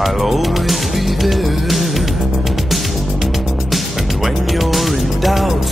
I'll always be there. And when you're in doubt,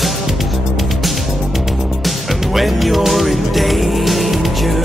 and when you're in danger,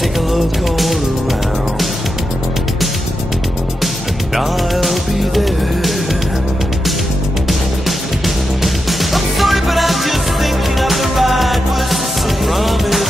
take a look all around, and I'll be there.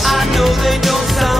I know they don't sound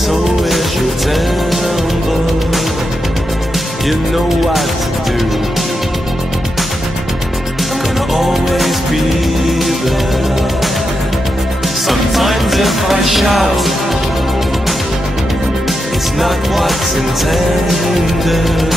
so is your temper, you know what to do. I'm gonna always be there. Sometimes if I shout, it's not what's intended.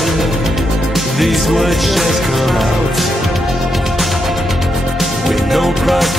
These words just come out with no cross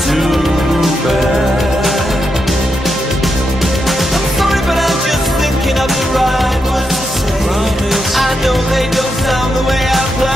the way I play.